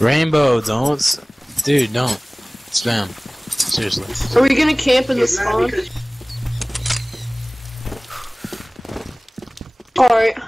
Rainbow, don't. Dude, don't. Spam. Seriously. Are we gonna camp in the spawn? Alright.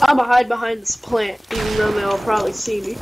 I'm gonna hide behind this plant, even though they'll probably see me.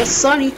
It's sunny.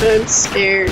I'm scared.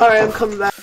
Alright, I'm coming back.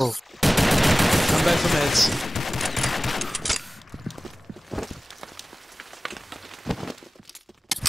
Come back from meds.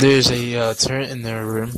There's a uh, turret in their room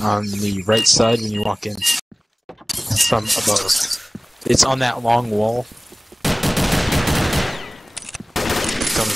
on the right side when you walk in. From above. It's on that long wall. Coming.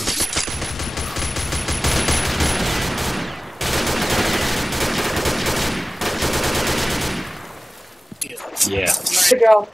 Yeah. Good job.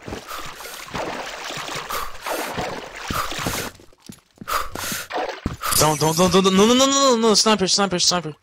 Don't, don't, don't, don't, don't, no, no, no, no, no, no, sniper, sniper, sniper.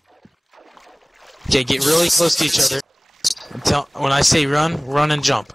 Okay, get really close to each other. Until, when I say run, run and jump.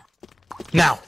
Now.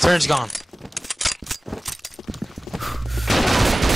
Turn's gone.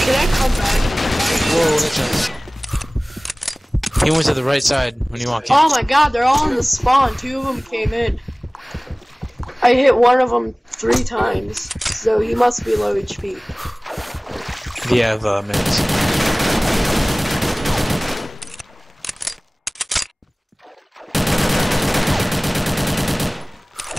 Can I come back? Whoa, He went to the right side when you walk in. Oh my god, they're all in the spawn. Two of them came in. I hit one of them three times, so he must be low HP. We have uh, minutes.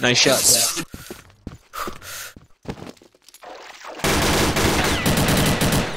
Nice shot, Zach.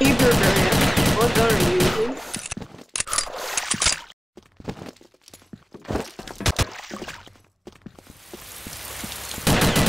Abraham, what gun are you using?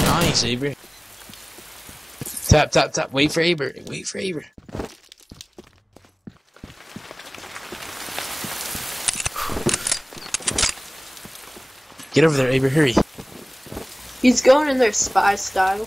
Nice, Aber. Tap, tap, tap. Wait for Aber. Wait for Aber. Get over there, Aber. Hurry. He's going in there spy style.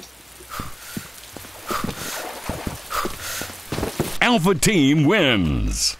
Alpha Team wins.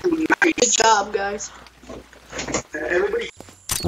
Good job, guys.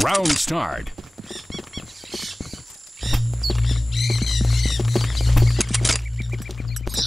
Round start.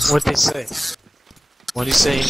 What'd they say? What'd he say?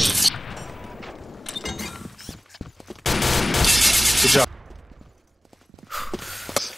Good job.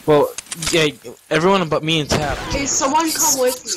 Well, yeah, everyone but me and Tap. Hey, someone come with me.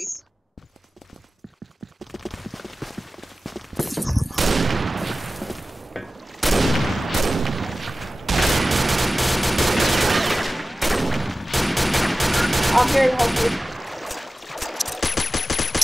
I'm here to help you.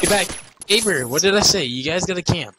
Get back. Aber, what did I say? You guys got to camp.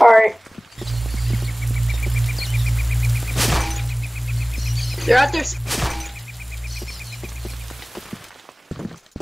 Alright. They're at their.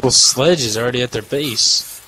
Well, Sledge is already at their base.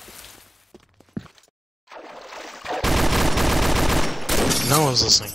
No one's listening.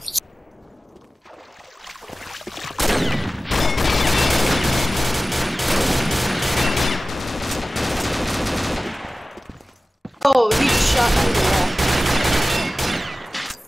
Oh, he just shot through the wall.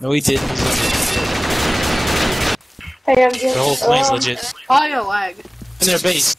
No, he didn't. Hey, I'm getting. The whole plane's legit. Oh, yeah, lag. In their base.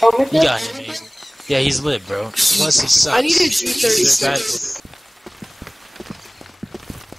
Oh, my You got him, Aiden. Yeah, he's lit, bro. Plus, he sucks. I need a He's the guy- G36.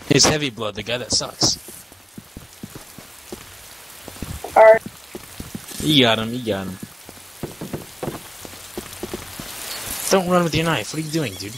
He's heavy blood, the guy that sucks. Alright. You got him, you got him. Don't run with your knife. What are you doing, dude?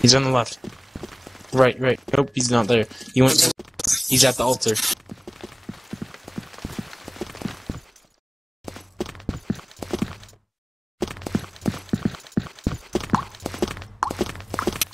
He's on the left. Right, right. Nope, he's not there. He went. He's at the altar.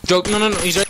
Joke. No, no, no. He's right.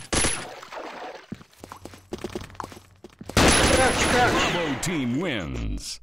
Team wins.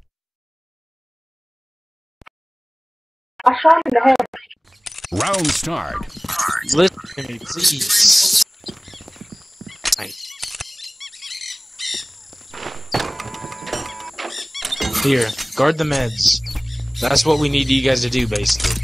Shot in the head. Round start. Listen to me, please. Here, guard the meds. That's what we need you guys to do, basically.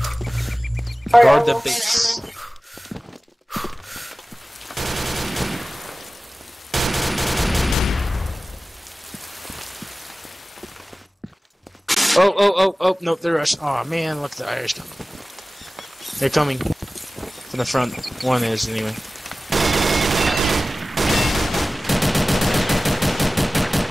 Guard the base. Oh, oh, oh, oh, nope, they're rushing. Oh man, look, at the Irish coming. They're coming. From the front. One is, anyway.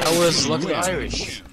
That was Luck the Irish.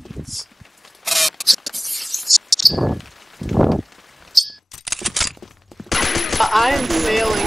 I I am failing.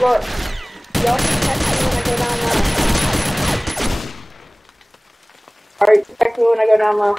Look, y'all can text me when I go down low. Alright, text me when I go down low.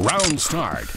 Round start.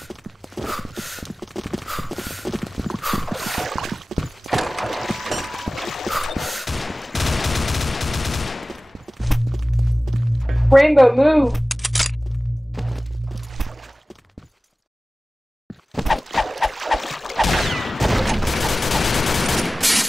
Rainbow, move!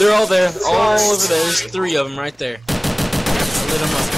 They're all there. All over there. There's three of them right there. I lit them up.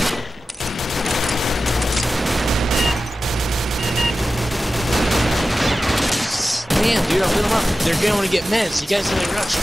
Damn, dude, I lit them up. They're going to get meds. You guys only rush.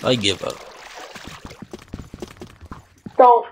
Turn I give up. Don't.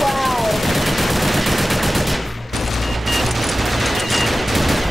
Wow.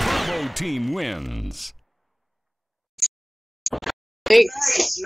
Bravo team wins. Thanks.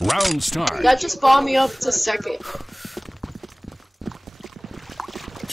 Round start. That just bombed me up to second.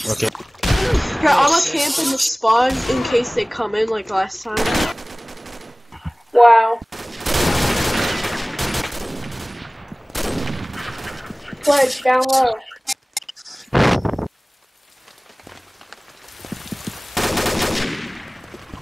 Okay. Here, I'm gonna camp in the spawn in case they come in like last time. Wow. Pledge down low.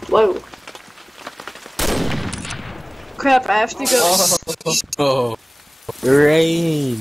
Whoa. Crap, I have to go. Oh, rain.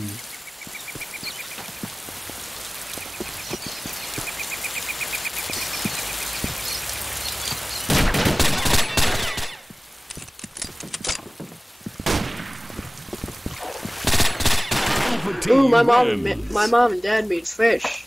Bravo Ooh, my mom, my mom and dad made fish.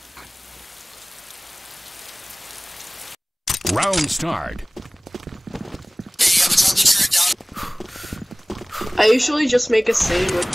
Round start. I usually just make a sandwich.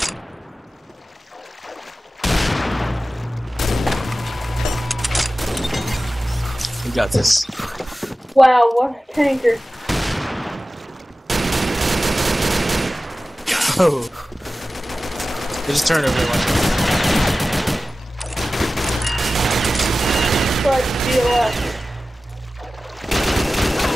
We got this. Wow, what a tanker. Oh. They just turned over there. Watch. But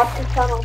DLS. Watch the tunnel.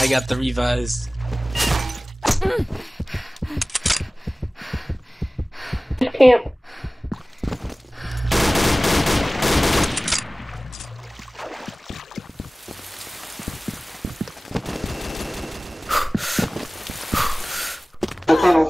I got the revised. Camp.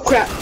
Crap.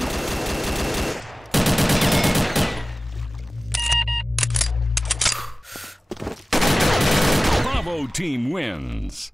Team wins.